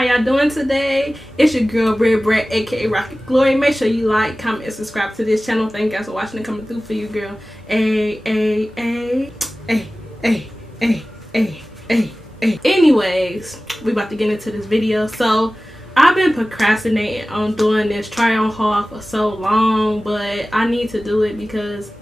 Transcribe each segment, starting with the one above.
how y'all doing today? It's your girl Red Brett aka RockYourGlory. Make sure you like comment and subscribe to this channel. Thank you guys for watching and coming through for you girl. A a a a a a a a a. Anyways we about to get into this video. So I've been procrastinating on doing this try on haul for so long but I need to do it because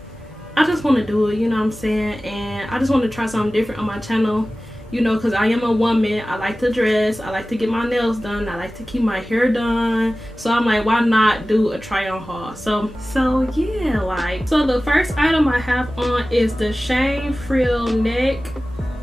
I just want to do it you know what I'm saying? And I just want to try something different on my channel you know because i am a woman. I like to dress. I like to get my nails done. I like to keep my hair done. So i'm like why not do a try on haul? So so yeah like so the first item i have on is the Shein frill neck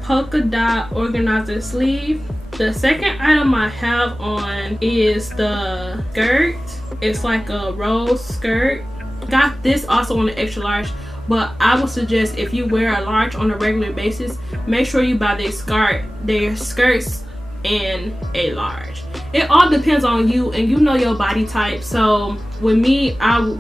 polka dot organza sleeve. The second item i have on is the skirt. It's like a rose skirt. Got this also on the extra large but I would suggest if you wear a large on a regular basis, make sure you buy their skirt, their skirts in a large. It all depends on you and you know your body type. So with me, I would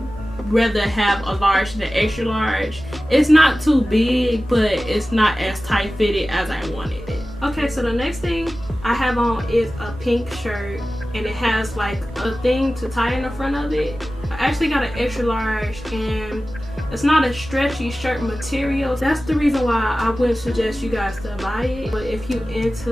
rather have a large than extra large. It's not too big, but it's not as tight fitted as I wanted it. Okay, so the next thing I have on is a pink shirt and it has like a thing to tie in the front of it. I actually got an extra large and it's not a stretchy shirt material. That's the reason why I wouldn't suggest you guys to buy it. But if you into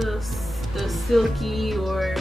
the silky or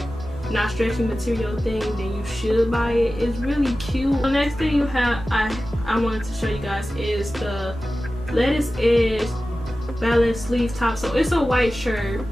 not stretchy material thing, then you should buy it. It's really cute. The next thing you have, I, I wanted to show you guys is the lettuce edge balance sleeve top. So it's a white shirt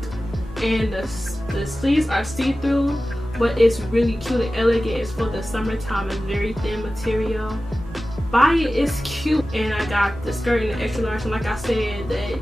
and the, the sleeves are see-through but it's really cute and elegant. It's for the summertime. It's very thin material. Buy it it's cute. And i got the skirt in the extra large. And like i said that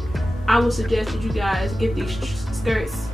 i would suggest that you guys get these skirts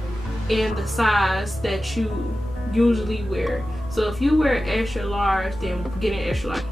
in the size that you usually wear. So if you wear extra large then get an extra large.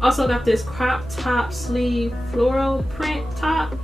Also got this crop top sleeve floral print top.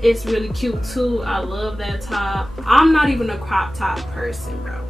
It's really cute too. I love that top. I'm not even a crop top person bro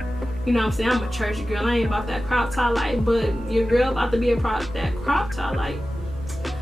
you know what I'm saying? I'm a church girl. I ain't about that crop top like, but your girl about to be a prop that crop top like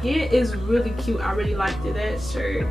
it is really cute. I really liked it that shirt.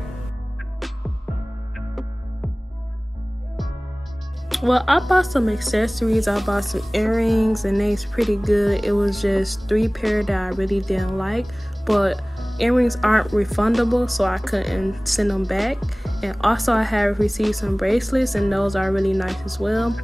Well i bought some accessories. I bought some earrings and they's pretty good. It was just three pair that i really didn't like but earrings aren't refundable so i couldn't send them back. And also i have received some bracelets and those are really nice as well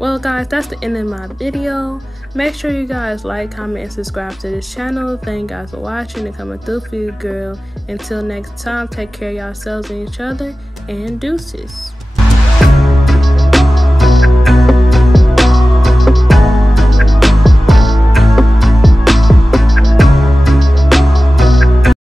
well guys that's the end of my video. Make sure you guys like comment and subscribe to this channel. Thank you guys for watching and coming through for you girl. Until next time take care of yourselves and each other and deuces